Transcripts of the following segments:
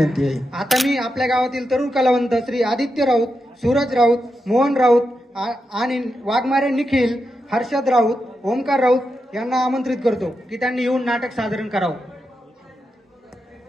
विनंती आहे. आता मी आपल्या गावातील तरुण कलावंत श्री आदित्य राऊत सूरज राऊत मोहन राऊत आ- आणि वाघमारे निखिल हर्षद राऊत ओमकार राऊत यांना आमंत्रित करतो की त्यांनी येऊन नाटक सादर करावं.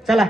चला.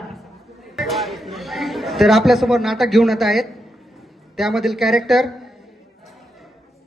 तर आपल्यासमोर नाटक घेऊन येत आहेत. त्यामधील कॅरेक्टर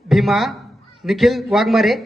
भीमा निखिल वाघमारे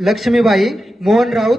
लक्ष्मीबाई मोहन राऊत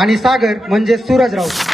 आणि सागर म्हणजे Suraj Raut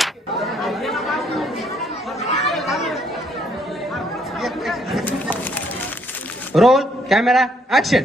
role camera action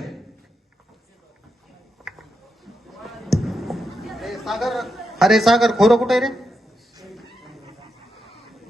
अरे सागर खोरं कुठे रे?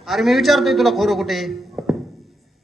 अरे मी विचारतोय तुला खोरं कुठे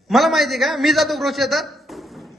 मला माहिती का? मी जातो रोज शेतात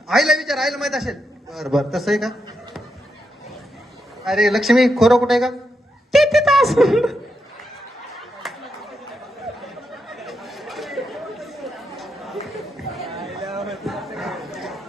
आईला विचार आईला माहीत असेल. बर बर तसं आहे का? अरे लक्ष्मी खोरं कुठे आहे का?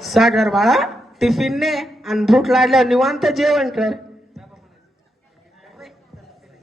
सागर बाळा टिफिन ने आणि भूक लागल्यावर निवांत जेवण कर.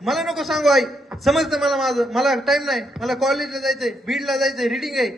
मला नको सांगू आई. समजतं मला माझं. मला टाइम नाही. मला कॉलेजला जायचंय बीडला जायचंय रिडिंग आहे.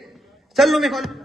चाललो मी कॉलेज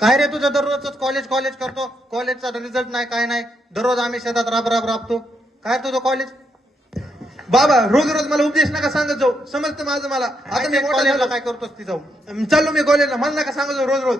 काय रे तुझं दररोजच कॉलेज कॉलेज करतो? कॉलेजचा रिझल्ट नाही काय नाही. दररोज आम्ही शेतात राब राब राबतो. काय तुझं कॉलेज बाबा रोज रोज मला उपदेश नका सांगत जाऊ. समजतं माझं मला. आता मी कॉलेजला. काय करतोस ती जाऊ. चाललो मी कॉलेजला मला नका सांगत जाऊ रोज रोज.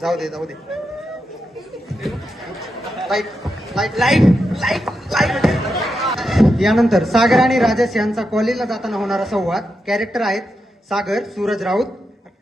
जाऊ दे जाऊ दे. Light light light light light यानंतर सागर आणि राजेश यांचा कॉलेजला जाताना होणारा संवाद. कॅरेक्टर आहेत सागर सूरज राऊत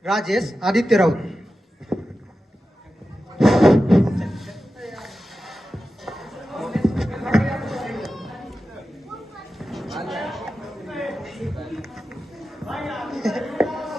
राजेश आदित्य राऊत.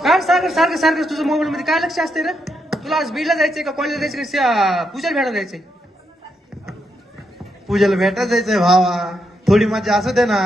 काय सारखं सारखं सारखं तुझं मोबाईल मध्ये काय लक्ष असते रे? तुला आज बीडला जायचंय का कॉलेजला जायचं का पूजाला भेटायला जायचंय? पूजेला भेटायला जायचंय भावा. थोडी मजा असू दे ना.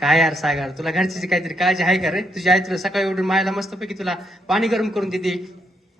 काय यार सागर तुला घरची काहीतरी काळजी आहे का रे? तुझी आई तुला सकाळी उठून मायला मस्तपैकी तुला पाणी गरम करून देते.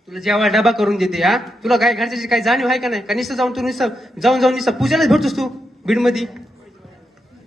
तुला जेवायला डबा करून देते हा? तुला काय घरच्याची काही जाणीव आहे का नाही? का नुसतं जाऊन तू नुसतं जाऊन जाऊन नुसतं पूजालाच भेटतोस तू बीडमध्ये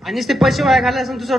आणि नुसते पैसे वाया घालास आणि तुझा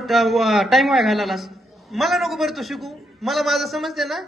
टाइम वाया घालास मला नको बरं तू शिकू. मला माझं समजते ना?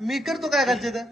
मी करतो काय घरचे तर?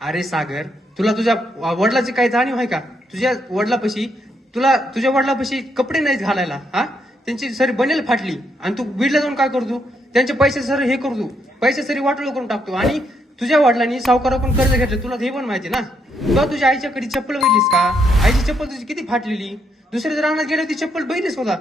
अरे सागर तुला तुझ्या वडिलाची काही जाणीव आहे का? तुझ्या वडिलापाशी तुला तुझ्या वडिलापाशी कपडे नाहीत घालायला हा? त्यांची सरी बनेल फाटली आणि तू बीडला जाऊन काय करतो? त्यांचे पैसे सर हे करतो. पैसे सरी वाटलो करून टाकतो. आणि तुझ्या वडिलांनी सावकाराकडून कर्ज घेतलं. तुला हे पण माहिती ना? तुला तुझ्या आईच्या कडे चप्पल बघितलीस का? आईची चप्पल तुझी किती फाटलेली? दुसऱ्या जर रानात गेली ती चप्पल बघितलीस होता.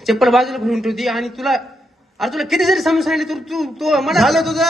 चप्पल बाजूला घेऊन ठेवती आणि तुला अरे तुला किती जरी समजून सांगितलं तर तू तो मला झालं तुझं?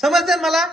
समजते मला?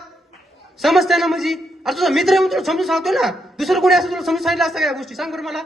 समजते ना म्हणजे? अरे तुझा मित्र आहे म्हणून तुला समजून सांगतो ना. दुसरं कोणी असं तुला समजून सांगितलं असतं का या गोष्टी? सांग बरं मला.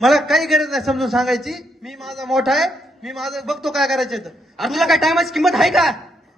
मला काही गरज नाही समजून सांगायची. मी माझा मोठा आहे. मी माझं बघतो काय करायचं तर अरे तुला काय टायमाची किंमत आहे का?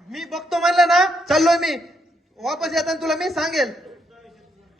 मी बघतो म्हणलं ना चाललोय मी. वापस येताना तुला मी सांगेल.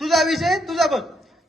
तुझा विषय तुझा बघ.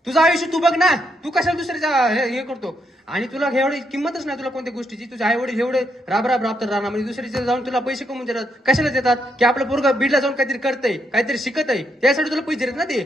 तुझं आयुष्य तू बघ ना. तू कशाला दुसऱ्याचा हे हे करतो? आणि तुला एवढी किंमतच नाही तुला कोणत्या गोष्टीची. तुझ्या आई वडील एवढे राब राब राबतात राहणार. दुसरीचे जाऊन तुला पैसे कमवून देतात. कशाला देतात? की आपलं पोरगा बीडला जाऊन काहीतरी करतंय काहीतरी शिकत आहे त्यासाठी तुला पैसे देतात ना ते.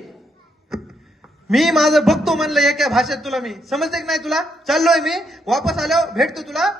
मी माझं बघतो म्हणलं एका भाषेत तुला मी. समजते की नाही तुला? चाललोय मी. वापस आल्यावर भेटतो तुला.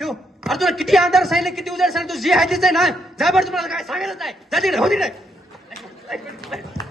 ठेव? अरे तुला किती अंधार सांगितलं किती उजाड सांगितलं. तू जे आहे तेच आहे ना. जा बरं तुम्हाला काय सांगायलाच नाही. जा तिकडे हो तिकडे.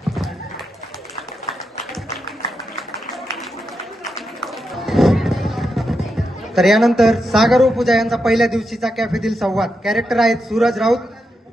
तर यानंतर सागर पूजा यांचा पहिल्या दिवशीचा कॅफेतील संवाद. कॅरेक्टर आहेत सूरज राऊत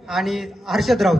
आणि हर्षद राऊत.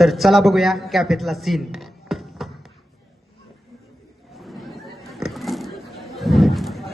तर चला बघूया कॅफेतला सीन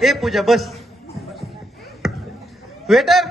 ए पूजा बस. वेटर।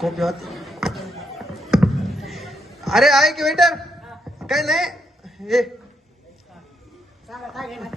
कॉपी अरे आहे की वेटर? काय नाही ए।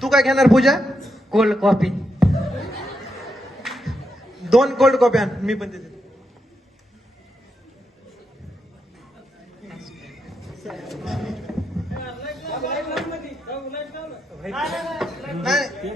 तू काय घेणार पूजा? कोल्ड कॉफ़ी दोन कोल्ड कॉपी आण मी पण देते. नाही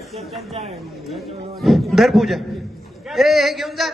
धर पूजा. ए हे घेऊन जा.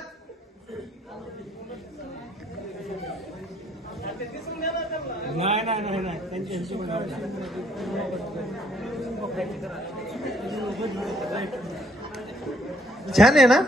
छान आहे ना?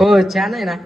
हो छान आहे ना.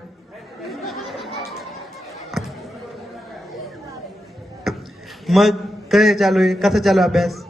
मग काय चालू आहे? कसा चालू आहे अभ्यास?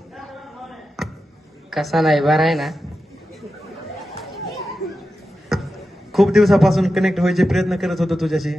कसा नाही बरा आहे ना? खूप दिवसापासून कनेक्ट व्हायचे प्रयत्न करत होतो तुझ्याशी.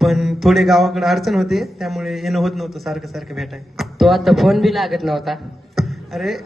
पण थोडे गावाकडे अडचण होते त्यामुळे येणं होत नव्हतं सारखं सारखं भेटाय. तो आता फोन बी लागत नव्हता. अरे.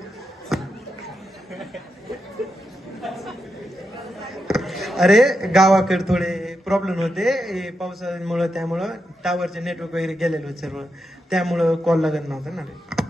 अरे गावाकडे थोडे प्रॉब्लेम होते हे पावसामुळं त्यामुळं टावरचे नेटवर्क वगैरे गेलेले होते सर्व. त्यामुळं कॉल लागत नव्हता ना रे.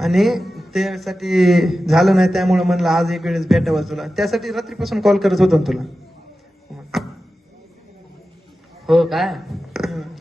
आणि त्यासाठी झालं नाही त्यामुळं म्हणलं आज एक वेळेस भेटावं तुला. त्यासाठी रात्रीपासून कॉल करत होतो ना तुला. हो का?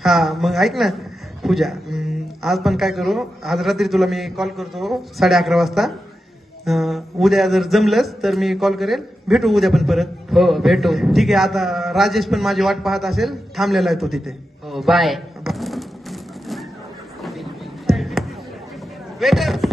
हा मग ऐक ना पूजा. आज पण काय करू? आज रात्री तुला मी कॉल करतो साडे अकरा वाजता. उद्या जर जमलंच तर मी कॉल करेल. भेटू उद्या पण परत. हो भेटू. ठीक आहे आता राजेश पण माझी वाट पाहत असेल. थांबलेला आहे तो तिथे. हो बाय वेटर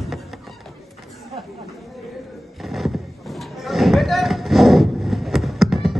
वेटर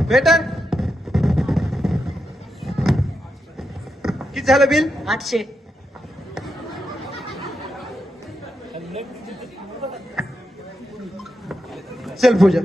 वेटर किती झालं बिल? आठशे. चल पूजा.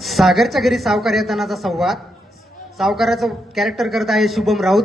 सागरच्या घरी सावकार येतानाचा संवाद. सावकाराचं कॅरेक्टर करत आहे शुभम राऊत.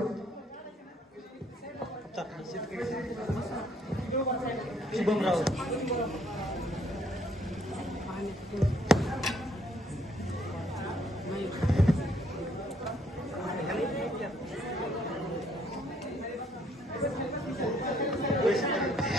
शुभम राऊत.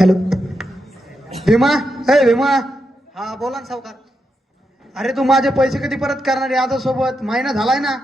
हॅलो. भीमा हे भीमा. हा बोला ना सावकार. अरे तू माझे पैसे कधी परत करणार यादव सोबत महिना झालाय ना?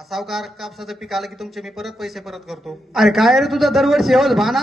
हा, सावकार कापसाचं पीक आलं की तुमचे मी परत पैसे परत करतो. अरे काय रे तुझा दरवर्षी एवढं भाना?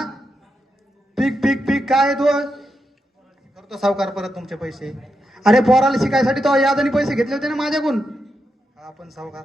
पीक पीक पीक काय तू? करतो सावकार परत तुमचे पैसे. अरे पोराला शिकायसाठी तो यादवनी पैसे घेतले होते ना माझ्याकडून? हा पण सावकार.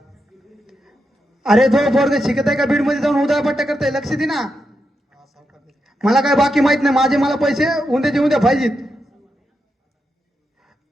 अरे तो पोरग शिकत आहे का बीडमध्ये जाऊन उद्यापट्ट्या करताय लक्ष दे ना. हा सावकार. मला काय बाकी माहीत नाही माझे मला पैसे उद्याचे उद्या पाहिजेत.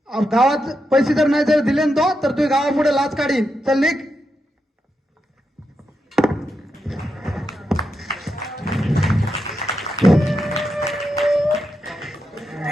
अहो, गावात पैसे जर नाही जर दिले ना तो तर तू गावापुढे लाच काढीन. चल निघ.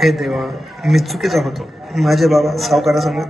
हे देवा मी चुकीचा होतो. माझे बाबा सावकारासमोर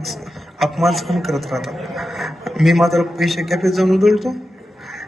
अपमान सहन करत राहतात. मी मात्र पैसे कॅफेत जाऊन उधळतो.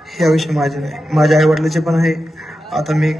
हे आयुष्य माझे नाही. माझ्या आईवडिलाचे पण आहे. आता मी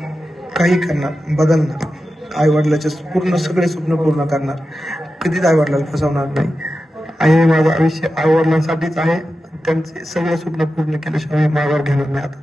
काही करणार बदलणार. आईवडिलाचे पूर्ण सगळे स्वप्न पूर्ण करणार. कधीच आईवडिलाला फसवणार नाही. आणि माझं आयुष्य आईवडिलांसाठीच आहे. त्यांचे सगळे स्वप्न पूर्ण केल्याशिवाय मी माघार घेणार नाही आता.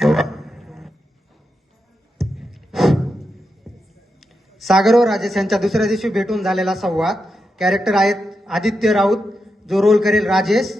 तेव्हा सागर व राजेश यांच्या दुसऱ्या दिवशी भेटून झालेला संवाद. कॅरेक्टर आहेत आदित्य राऊत जो रोल करेल राजेश.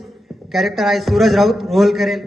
कॅरेक्टर आहे सूरज राऊत रोल करेल.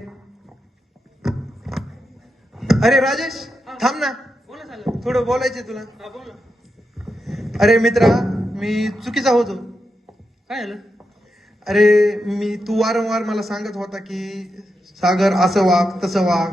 अरे राजेश थांब ना. थोडं बोलायचंय तुला. अरे मित्रा मी चुकीचा होतो. काय झालं? अरे मी तू वारंवार मला सांगत होता की सागर असं वाग तसं वाग.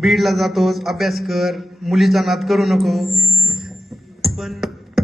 बीडला जातोस अभ्यास कर मुलीचा नाद करू नको. पण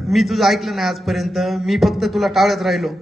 मी तुझं ऐकलं नाही आजपर्यंत. मी फक्त तुला टाळत राहिलो.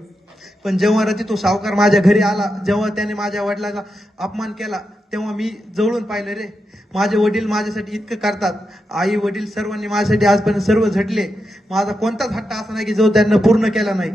पण जेव्हा रती तो सावकार माझ्या घरी आला जेव्हा त्याने माझ्या वडिलाचा अपमान केला तेव्हा मी जवळून पाहिलं रे. माझे वडील माझ्यासाठी इतकं करतात. आई वडील सर्वांनी माझ्यासाठी आजपर्यंत सर्व झटले. माझा कोणताच हट्ट असा नाही की जो त्यांना पूर्ण केला नाही.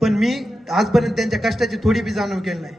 पण मी आजपर्यंत त्यांच्या कष्टाची थोडी बी जाणीव केली नाही.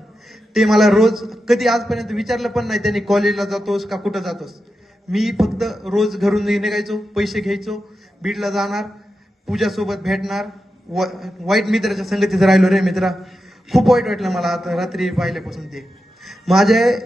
ते मला रोज कधी आजपर्यंत विचारलं पण नाही त्यांनी कॉलेजला जातोस का कुठं जातोस? मी फक्त रोज घरून निघायचो पैसे घ्यायचो. बीडला जाणार पूजासोबत भेटणार व- वाईट मित्राच्या संगतीत राहिलो रे मित्रा. खूप वाईट वाटलं मला आता रात्री पाहिल्यापासून ते. माझे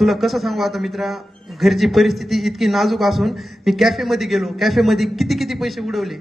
तुला कसं सांगू आता मित्रा घरची परिस्थिती इतकी नाजूक असून मी कॅफेमध्ये गेलो कॅफेमध्ये किती किती पैसे उडवले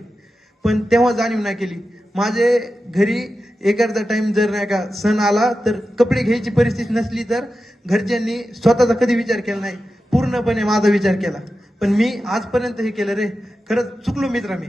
पण तेव्हा जाणीव नाही केली. माझे घरी एखादा टाइम जर नाही का सण आला तर कपडे घ्यायची परिस्थिती नसली तर घरच्यांनी स्वतःचा कधी विचार केला नाही. पूर्णपणे माझा विचार केला. पण मी आजपर्यंत हे केलं रे. खरंच चुकलो मित्रा मी.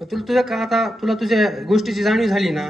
तुला तुझ्या का आता तुला तुझ्या गोष्टीची जाणीव झाली ना?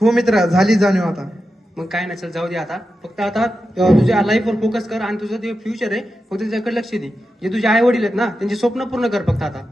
हो मित्रा झाली जाणीव आता. मग काय नाही चल जाऊ दे आता. फक्त आता अं, तुझ्या लाईफवर फोकस कर आणि तुझं ते फ्युचर आहे फक्त त्याच्याकडे लक्ष दे. जे तुझे आई वडील आहेत ना त्यांची स्वप्न पूर्ण कर फक्त आता.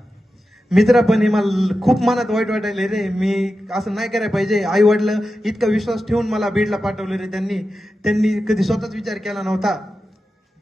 मित्रा पण हे मला खूप मनात वाईट वाटायले रे. मी असं नाही करायला पाहिजे. आई वडलं इतका विश्वास ठेवून मला बीडला पाठवलं रे त्यांनी. त्यांनी कधी स्वतःच विचार केला नव्हता.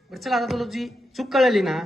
बरं चल आता तुला तुझी चूक कळाली ना?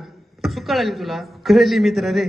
चूक कळाली ना तुला. कळली मित्र रे.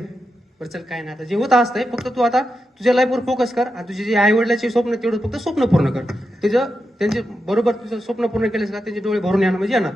बरं चल काय नाही आता जे होत असतंय फक्त तू आता तुझ्या लाईफवर फोकस कर आणि तुझे जे आई वडिलाचे स्वप्न तेवढं फक्त स्वप्न पूर्ण कर. त्याचं त्यांचे बरोबर तुझं स्वप्न पूर्ण केलेस का त्यांचे डोळे भरून येणं म्हणजे येणार.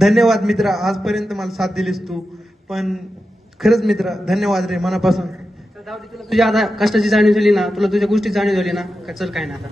धन्यवाद मित्र आजपर्यंत मला साथ दिलीस तू. पण खरंच मित्र धन्यवाद रे मनापासून. तर जाऊ दे तुला तुझ्या आता कष्टाची जाणीव झाली ना तुला तुझ्या गोष्टी जाणीव झाली ना का चल काय ना आता.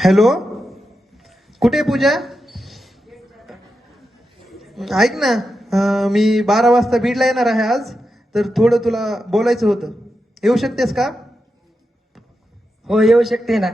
हॅलो कुठे आहे पूजा? ऐक ना मी बारा वाजता बीडला येणार आहे आज तर थोडं तुला बोलायचं होतं. येऊ शकतेस का? हो येऊ शकते ना.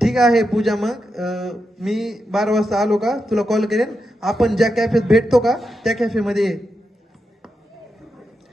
ठीक आहे पूजा मग. अं, मी बारा वाजता आलो का? तुला कॉल करेन. आपण ज्या कॅफेत भेटतो का त्या कॅफेमध्ये ये.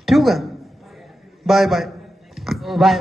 ठेवू का? बाय बाय हो बाय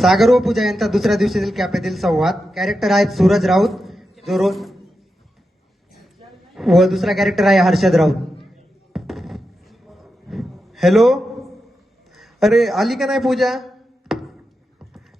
सागर व पूजा यांचा दुसऱ्या दिवशीतील कॅफेतील संवाद. कॅरेक्टर आहेत सूरज राऊत जो रोज व दुसरा कॅरेक्टर आहे हर्षद राऊत. हॅलो अरे आली का नाही पूजा?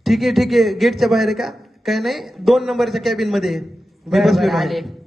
ठीक आहे ठीक आहे. गेटच्या बाहेर आहे का? काय नाही? दोन नंबरच्या कॅबिनमध्ये. आहे. मी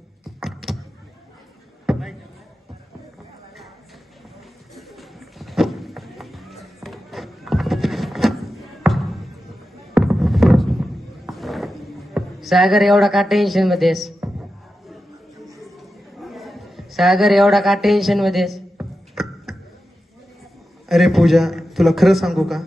सागर एवढा का टेन्शन मध्येस सागर एवढा का टेन्शन मध्येस अरे पूजा तुला खरं सांगू का?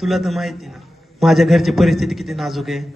तुला तर माहिती ना माझ्या घरची परिस्थिती किती नाजूक आहे.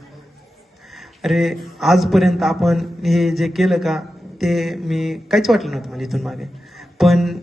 अरे आजपर्यंत आपण हे जे केलं का ते मी काहीच वाटलं नव्हतं मला इथून मागे. पण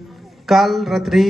काल रात्री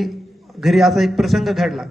घरी असा एक प्रसंग घडला.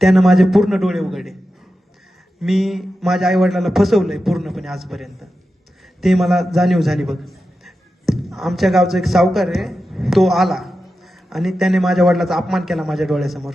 त्यानं माझे पूर्ण डोळे उघडले. मी माझ्या आईवडिलाला फसवलंय पूर्णपणे आजपर्यंत. ते मला जाणीव झाली बघ. आमच्या गावचा एक सावकार आहे तो आला आणि त्याने माझ्या वडिलाचा अपमान केला माझ्या डोळ्यासमोर.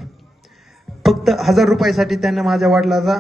फक्त हजार रुपयासाठी त्याने माझ्या वडिलाचा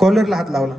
कॉलरला हात लावला.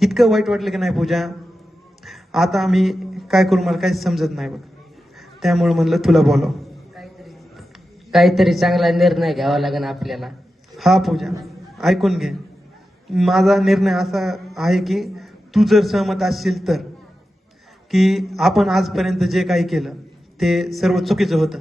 इतकं वाईट वाटलं की नाही पूजा? आता मी काय करू मला काहीच समजत नाही बघ. त्यामुळे म्हणलं तुला बोलव. काहीतरी चांगला निर्णय घ्यावा लागेल आपल्याला. हा पूजा ऐकून घे. माझा निर्णय असा आहे की तू जर सहमत असशील तर की आपण आजपर्यंत जे काही केलं ते सर्व चुकीचं होतं.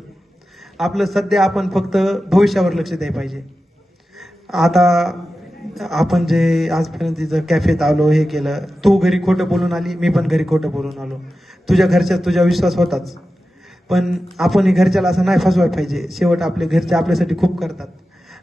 आपलं सध्या आपण फक्त भविष्यावर लक्ष द्यायला पाहिजे. आता आपण जे आजपर्यंत तिथं कॅफेत आलो हे केलं तू घरी खोटं बोलून आली मी पण घरी खोटं बोलून आलो. तुझ्या घरच्या तुझा विश्वास होताच. पण आपण घरच्याला असं नाही फसवायला पाहिजे. शेवट आपले घरचे आपल्यासाठी खूप करतात.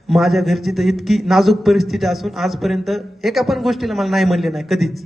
माझ्या घरची तर इतकी नाजूक परिस्थिती असून आजपर्यंत एका पण गोष्टीला मला नाही म्हणले नाही कधीच.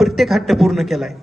प्रत्येक हट्ट पूर्ण केलाय.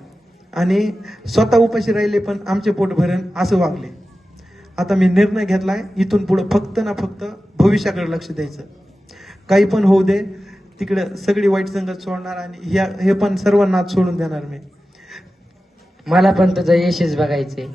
आणि स्वतः उपाशी राहिले पण आमचे पोट भरण असं वागले. आता मी निर्णय घेतलाय इथून पुढे फक्त ना फक्त भविष्याकडे लक्ष द्यायचं. काही पण होऊ दे तिकडं सगळी वाईट संगत सोडणार आणि ह्या हे पण सर्व नाद सोडून देणार मी. मला पण तुझं यशच बघायचंय.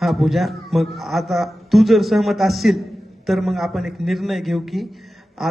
हा पूजा मग आता तू जर सहमत असशील तर मग आपण एक निर्णय घेऊ की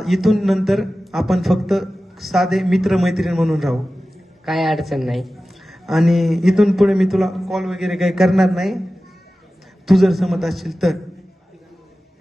इथून नंतर आपण फक्त साधे मित्र मैत्रीण म्हणून राहू. काय अडचण नाही. आणि इथून पुढे मी तुला कॉल वगैरे काही करणार नाही. तू जर सहमत असशील तर.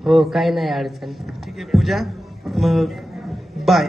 हो काय नाही अडचण. ठीक आहे पूजा. मग बाय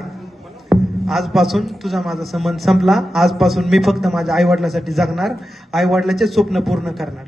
आजपासून तुझा माझा संबंध संपला. आजपासून मी फक्त माझ्या आईवडिलासाठी जगणार. आईवडिलाचे स्वप्न पूर्ण करणार.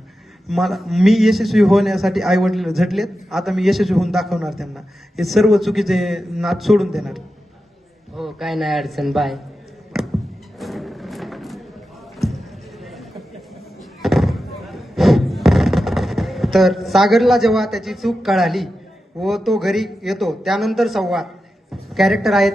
मला मी यशस्वी होण्यासाठी आईवडिला झटलेत आता मी यशस्वी होऊन दाखवणार त्यांना. हे सर्व चुकीचे नाद सोडून देणार. हो काय नाही अडचण बाय. तर सागरला जेव्हा त्याची चूक कळाली व तो घरी येतो त्यानंतर संवाद. कॅरेक्टर आहेत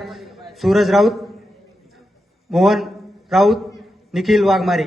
सूरज राऊत मोहन राऊत निखिल वाघमारे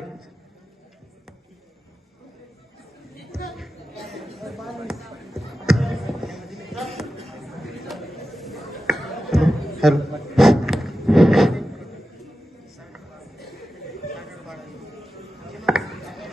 हॅलो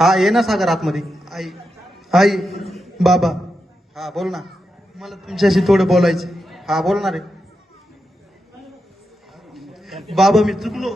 हा ये ना सागर आतमध्ये. आई. आई बाबा. हा बोल ना. मला तुमच्याशी थोडं बोलायचं हा बोल ना रे. बाबा मी चुकलो.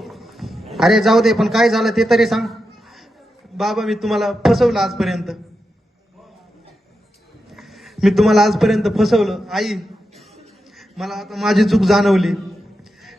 अरे जाऊ दे पण काय झालं ते तरी सांग. बाबा मी तुम्हाला फसवलं आजपर्यंत. मी तुम्हाला आजपर्यंत फसवलं. आई मला आता माझी चूक जाणवली.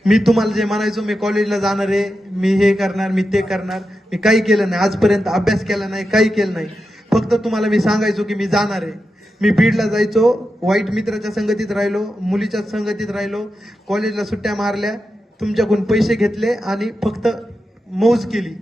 मी तुम्हाला जे म्हणायचो मी कॉलेजला जाणार आहे. मी हे करणार मी ते करणार. मी काही केलं नाही. आजपर्यंत अभ्यास केला नाही काही केलं नाही. फक्त तुम्हाला मी सांगायचो की मी जाणार आहे. मी बीडला जायचो वाईट मित्राच्या संगतीत राहिलो मुलीच्या संगतीत राहिलो कॉलेजला सुट्ट्या मारल्या तुमच्याकडून पैसे घेतले आणि फक्त मौज केली.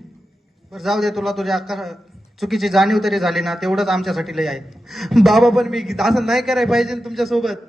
बरं जाऊ दे तुला तुझ्या अक्का चुकीची जाणीव तरी झाली ना तेवढंच आमच्यासाठी लय आहे. बाबा पण मी असं नाही करायला पाहिजे तुमच्यासोबत.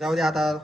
जाऊ दे आता.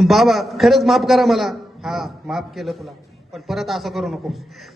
बाबा खरंच माफ करा मला. हा माफ केलं तुला. पण परत असं करू नको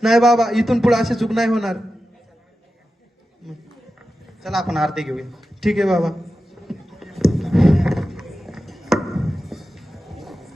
नाही बाबा इथून पुढे अशी चूक नाही होणार. चला आपण आरती घेऊया. ठीक आहे बाबा.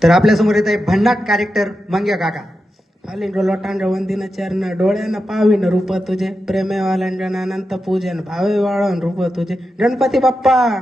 तर आपल्यासमोर येत आहे भन्नाट कॅरेक्टर मंग्या काका. अलिंड लोटांड वंदिन चरण डोळ्यानं पाविन रूप तुझे. प्रेमे वालंजन अनंत पूजन भावे वाळण रूप तुझे. गणपती बाप्पा!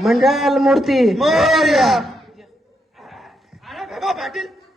मंडळ मूर्ती! मोरया.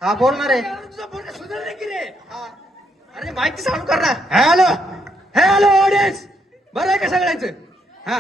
हा बोल ना रे. तुझा पोरगा सुधारले की रे? अरे माहिती सांगू कर ना. हॅलो हॅलो ऑडियन्स बरं आहे का सगळ्यांचं? हा.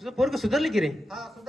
तुझं पोरग सुधारले की रे?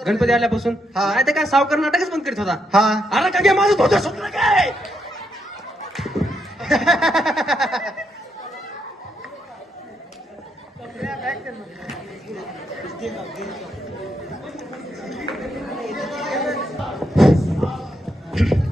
गणपती आल्यापासून? हा. नाही तर काय सावकार नाटकच बंद करीत होता? हा. अरे का गे माझं धोतर सुटलं काय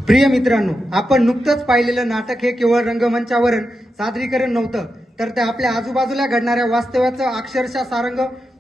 प्रिय मित्रांनो आपण नुकतंच पाहिलेलं नाटक हे केवळ रंगमंचावर सादरीकरण नव्हतं तर ते आपल्या आजूबाजूला घडणाऱ्या वास्तव्याचं अक्षरशः सारंग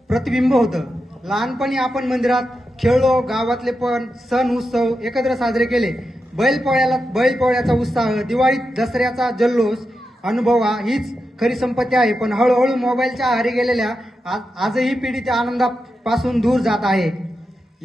प्रतिबिंब होतं. लहानपणी आपण मंदिरात खेळलो गावातले पण सण उत्सव एकत्र साजरे केले. बैलपोळ्याला बैलपोळ्याचा उत्साह दिवाळीत दसऱ्याचा जल्लोष अनुभवा हीच खरी संपत्ती आहे. पण हळूहळू मोबाईलच्या आहारी गेलेल्या आज आजही पिढी त्या आनंदापासून दूर जात आहे.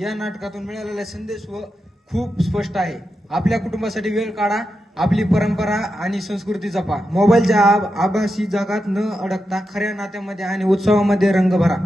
या नाटकातून मिळालेला संदेश व खूप स्पष्ट आहे. आपल्या कुटुंबासाठी वेळ काढा आपली परंपरा आणि संस्कृती जपा. मोबाईलच्या आभासी जगात न अडकता खऱ्या नात्यामध्ये आणि उत्सवामध्ये रंग भरा.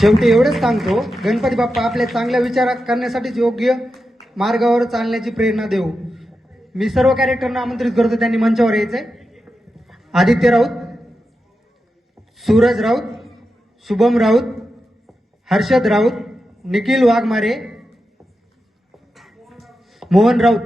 शेवटी एवढंच सांगतो गणपती बाप्पा आपल्या चांगल्या विचार करण्यासाठीच योग्य मार्गावर चालण्याची प्रेरणा देऊ. मी सर्व कॅरेक्टरना आमंत्रित करतो त्यांनी मंचावर यायचंय. आदित्य राऊत सूरज राऊत शुभम राऊत हर्षद राऊत निखिल वाघमारे मोहन राऊत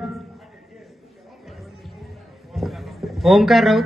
ओमकार राऊत.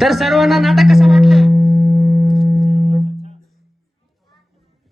तर सर्वांना नाटक कसं वाटलं?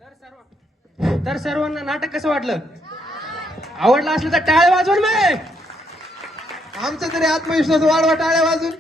तर सर्व तर सर्वांना नाटक कसं वाटलं? आवडलं असलं तर टाळे वाजवून मग. आमचा तरी आत्मविश्वास वाढवा टाळ्या वाजून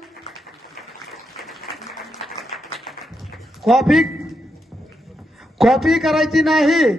कॉफी कॉफी करायची नाही.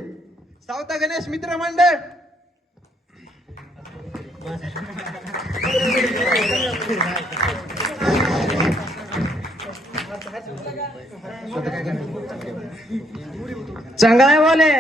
सावता गणेश मित्र मंडळ. चांगला बोले.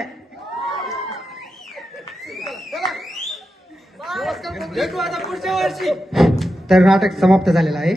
तर नाटक समाप्त झालेलं आहे.